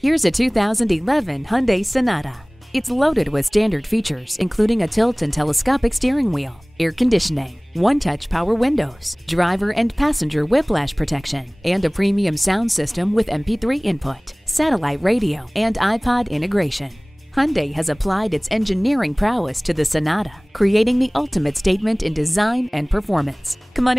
Here's a 2011 Hyundai Sonata. It's loaded with standard features, including a tilt and telescopic steering wheel, air conditioning, one-touch power windows, driver and passenger whiplash protection, and a premium sound system with MP3 input, satellite radio, and iPod integration. Hyundai has applied its engineering prowess to the Sonata, creating the ultimate statement in design and performance. Come on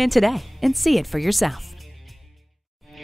in today and see it for yourself.